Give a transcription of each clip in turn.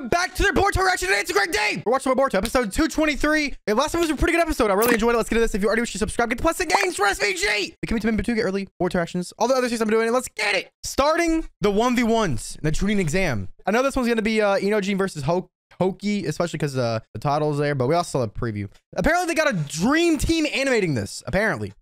welcome back to the Boruto Reaction. Today it's a great day. We're watching Boruto episode 223. The last time was a pretty good episode. I really enjoyed it. Let's get to this. If you already wish to subscribe, get plus the games for SVG. Become a member to get early Boruto actions. All the other things I'm doing. Let's get it. Starting the 1v1s, the Chunin exam. I know this one's going to be uh, Enoji versus Hulk. Houki, especially because uh, the title's there, but we also have a preview. Apparently, they got a dream team animating this. Apparently.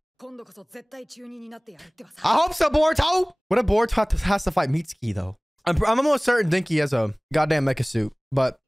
I hope so, Boruto. What if Boruto has to fight Mitsuki, though? I'm, I'm almost certain Denki has a goddamn mecha suit, but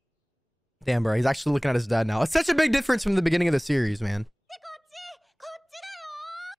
damn, bro, he's actually looking at his dad now. It's such a big difference from the beginning of the series, man.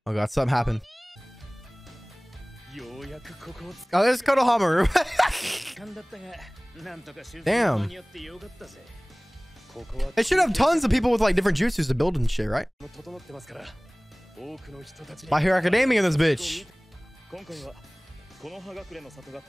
Oh god, something happened. Oh, there's Konohamaru. Damn. They should have tons of people with like different jutsus to build and shit, right? My Hero Academia in this bitch.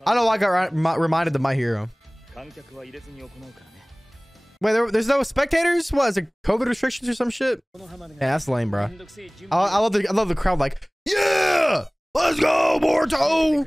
I don't know I got reminded of My Hero. Wait, there, there's no spectators? What, is it COVID restrictions or some shit? Yeah, that's lame, bro. I, I love the I love the crowd like, yeah! Let's go, Boruto!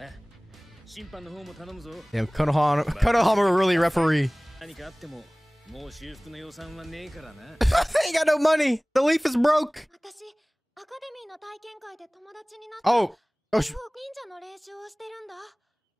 Eh? Damn, Konohama, Konohama really referee. I ain't got no money. The leaf is broke. 私アカデミーの体験会で友達になって Oh, oh, 忍 sh- 者の練習をしてるんだ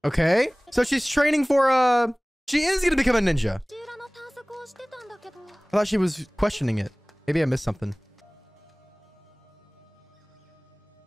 okay. So she's training for uh, she is gonna become a ninja. 土浦の探索をしてたんだけど I thought she was questioning it. Maybe I missed something.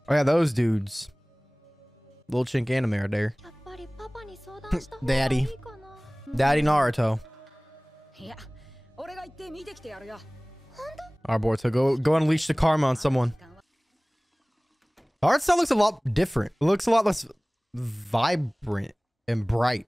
Oh yeah, those dudes. Little chink anime right there. やっぱりパパに相談した方が Daddy いいかな Daddy Naruto. いや俺が行って見てきてやるよ Alright, Boruto, go go unleash the karma on someone. Art style looks a lot different. It looks a lot less vibrant and bright.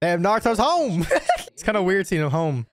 They have Naruto's home. it's kind of weird seeing him home.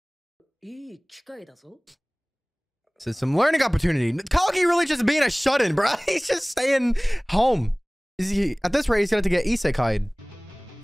So some learning opportunity. Kawaki really just being a shut-in, bro. He's just staying home. He, at this rate, he's going to have to get isekai.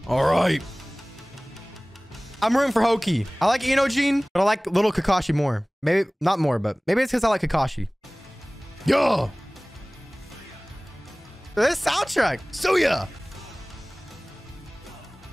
All right. I'm rooting for Houki. I like Inojin, but I like little Kakashi more. Maybe not more, but maybe it's because I like Kakashi. Yo! This soundtrack. So yeah.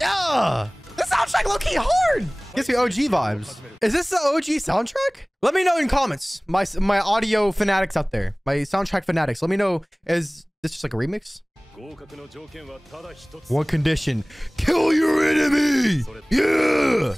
Yeah. This soundtrack low key hard. Gives me OG vibes. Is this the OG soundtrack? Let me know in comments. My my audio fanatics out there. My soundtrack fanatics. Let me know. Is this just like a remix? One condition. Kill your enemy. Yeah.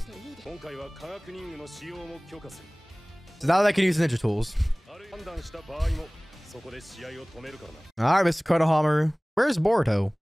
So now that I can use ninja tools. All right, Mr. Konohamaru. Where's Boruto?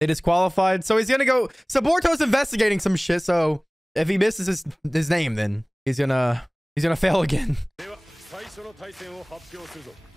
They disqualified. So he's going to go. So Boruto's investigating some shit. So if he misses his, his name, then he's going to he's going to fail again.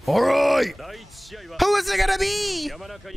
All right. Who is it going to be?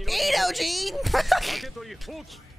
Inoji.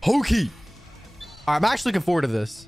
Houki. All right, I'm actually looking forward to this.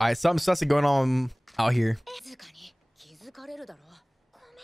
All right, something sussy going on out here.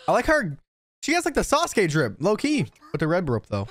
I like her. She has like the Sasuke drip, low key, with the red rope though.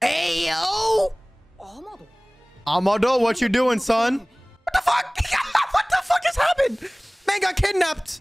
Hey yo, Amado, what you doing, son? What the fuck? what the fuck has happened? Man got kidnapped.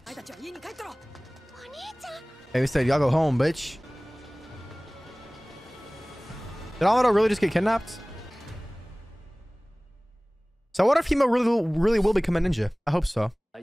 Hey, we said y'all go home, bitch. Did Amado really just get kidnapped? So I wonder if Hima really, really will become a ninja. I hope so. Uh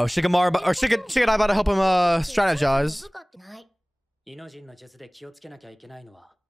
oh Shikamaru or Shik Shikadai about to help him uh, strategize.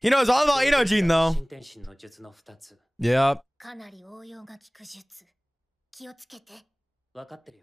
He knows all about Inojin though. Yeah.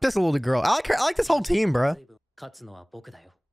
This little girl. I like her. I like this whole team, bro.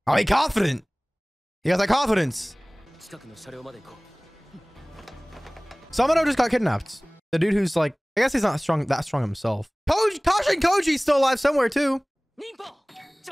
Are oh, he confident? He has that confidence. Someone just got kidnapped. The dude who's like, I guess he's not strong that strong himself. Koji, Tosh and Koji's still alive somewhere too.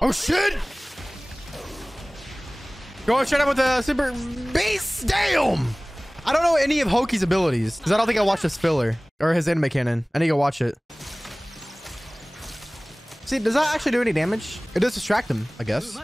Oh shit! Go shut up with the super beast. Damn! I don't know any of Houki's abilities because I don't think I watched his filler or his anime cannon. I need to go watch it. See, does that actually do any damage? It does distract him, I guess.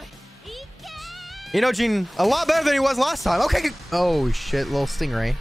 You know, Gene, a lot better than he was last time. Okay. Oh shit, little stingray.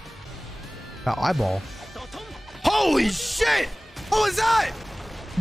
That eyeball. Holy shit! What was that?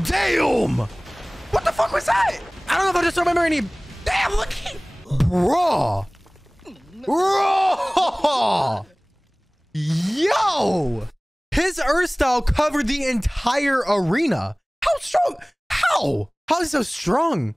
Damn! What the fuck was that? I don't know if I just remember any... Damn, look at... bro! Yo! His earth style covered the entire arena. How strong? How? How is he so strong?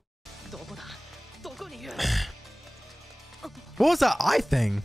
what was that eye thing?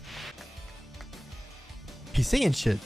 He's seeing shit.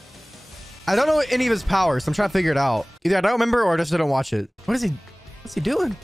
I don't know any of his powers. So I'm trying to figure it out. Either I don't remember or I just didn't watch it. What is he? What's he doing?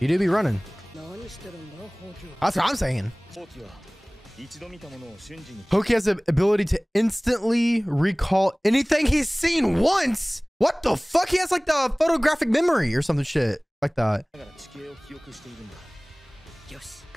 He do be running. That's what I'm saying. Houki has the ability to instantly recall anything he's seen once. What the fuck? He has like the photographic memory or something shit like that.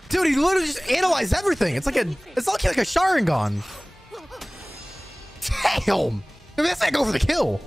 Dude, he literally just analyzed everything. It's like a, it's like a Sharingan. Damn. Maybe that's not go for the kill.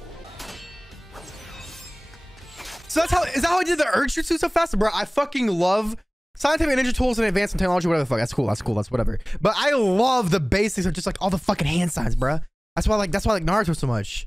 So that's how is that how I did the urge jutsu so fast, bro? I fucking love scientific ninja tools and advanced in technology, whatever the fuck. That's cool. That's cool. That's whatever. But I love the basics of just like all the fucking hand signs, bro. That's why I like that's why I like Naruto so much.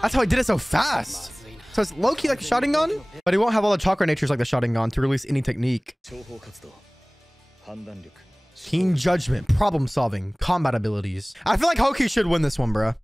That's how I did it so fast. So it's low-key like a Sharingan, but it won't have all the chakra natures like the Sharingan to release any technique. Keen judgment, problem solving, combat abilities. I feel like Houki should win this one, bro.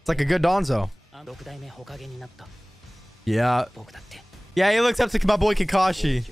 It's like a good Danzo. Yeah. Yeah, he looks up to my boy Kakashi.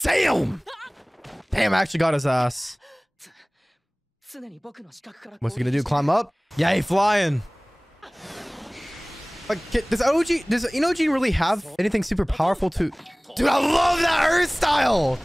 Damn! Damn, I actually got his ass. What's he gonna do? Climb up? Yeah, he flying. Like, does OG, does Inojin really have anything super powerful to... Dude, I love that Earth style!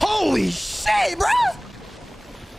Holy shit, bro!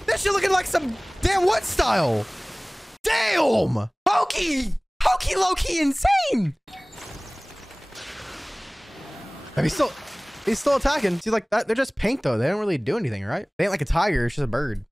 That shit looking like some damn wood style? Damn! Houki! Houki low-key insane! I mean, he's still, he's still attacking. See, like that, they're just paint though. They don't really do anything, right? They ain't like a tiger. It's just a bird.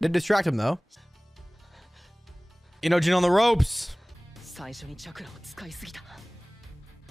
Did distract him though. Inojin on the ropes.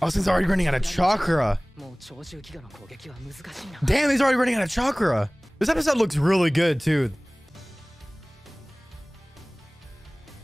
Oh, Austin's already running out of chakra. Damn, he's already running out of chakra. This episode looks really good, too.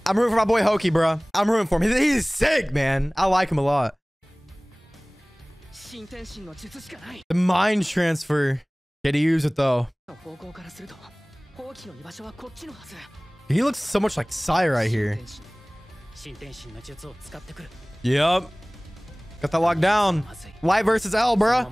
I'm rooting for my boy Houki, bro. I'm rooting for him. He's, sick, man. I like him a lot. The mind transfer. Can he use it, though? He looks so much like Sai right here. Yep. Got that locked down. Y versus L, bro.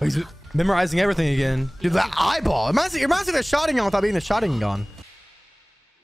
Oh, he's memorizing everything again. Dude, that eyeball. Imagine, imagine a Sharingan without being a Sharingan.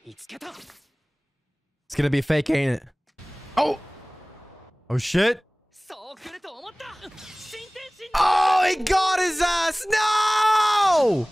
It's gonna be fake, ain't it? Oh! Oh, shit. Oh, he got his ass. No!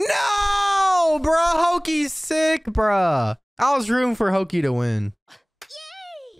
No, bro. Houki's sick, bruh. I was rooting for Houki to win.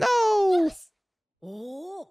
No. Oh,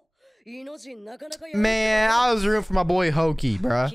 Man, I was rooting for my boy Houki, bruh.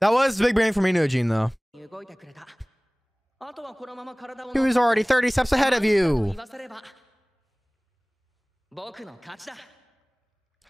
That was big brain from Inojin, though. He was already 30 steps ahead of you.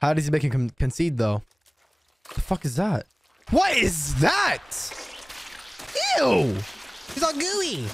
How does he make him con concede, though? The fuck is that? What is that? Ew! He's all gooey.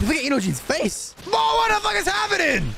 Look at Inojin's face. Whoa, what the fuck is happening?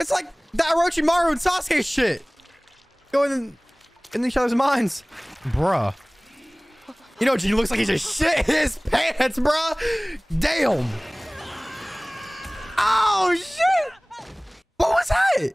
It's like that Orochimaru and Sasuke shit. Going in, in each other's minds. Bruh. You know, Inojin looks like he just shit his pants, bruh. Damn. Oh, shit. What was that?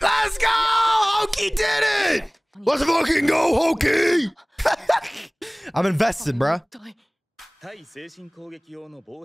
Let's go! Houki did it! Let's fucking go, Houki. I'm invested, bruh.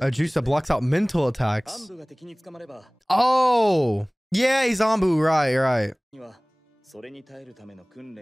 A jutsu that blocks out mental attacks. Oh! Yeah, he's Anbu, right, right.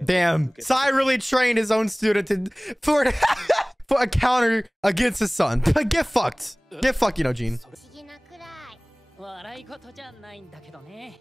Damn, Sai really trained his own student to, for, for a counter against his son. Get fucked. Get fucked, you know, Gene.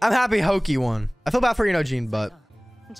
I'm happy Houki won. I feel bad for Inojin, but...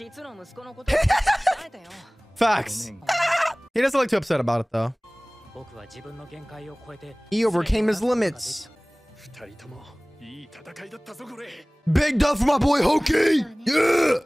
Facts. he doesn't look too upset about it, though. He overcame his limits. Big dub for my boy Houki! Yeah!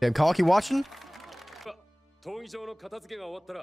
Damn, Kawaki watching?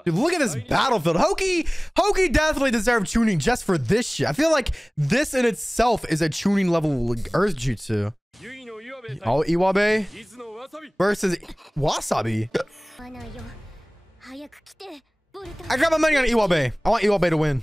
Dude, look at this battlefield. Houki, Houki definitely deserved Chunin just for this shit. I feel like this in itself is a Chunin level Earth Jutsu. Oh, Iwabe versus Wasabi. I got my money on Iwabe. I want Iwabe to win.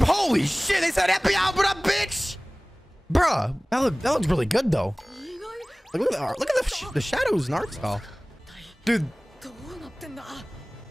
Holy shit, they said happy out, but up, bitch! Bruh, that, look, that looks really good, though. Like, look, at the, look at the, the shadows Narts art. Dude.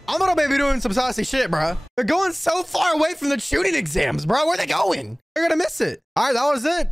I'm gonna be doing some saucy shit, bro. They're going so far away from the Chunin exams, bro. Where they going? They're gonna miss it. All right, that was it.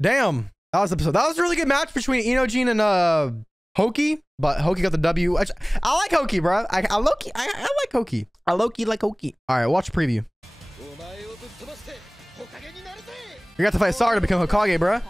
Damn. That was the episode. That was a really good match between Inojin and uh Houki, but Houki got the W. I, I like Houki, bro. I, I Loki. I, I like Houki. I Loki like Houki. All right, watch preview. You got to fight Sara to become Hokage, bro.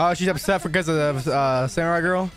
Oh, she's upset because of the uh, samurai girl.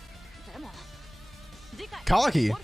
Kawaki.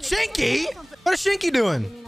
Shinki? What is Shinki doing?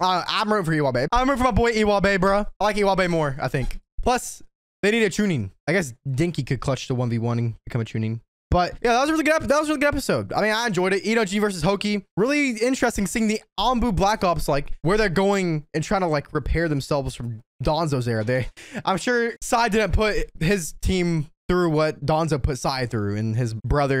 Uh, I'm rooting for Iwabe. I'm rooting for my boy Iwabe, bro. I like Iwabe more, I think. Plus, they need a Chunin. I guess Denki could clutch the 1v1 and become a Chunin. But yeah, that was a really good. That was a really good episode. I mean, I enjoyed it. Inoji versus Houki. Really interesting seeing the Anbu Black Ops like where they're going and trying to like repair themselves from Danzo's era. They, I'm sure Sai didn't put his team through what Danzo put Sai through and his brother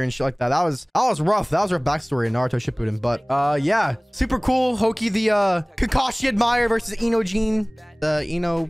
and shit like that. That was that was rough. That was rough backstory in Naruto Shippuden. But uh, yeah, super cool. Houki the uh Kakashi admirer versus Inojin. the Ino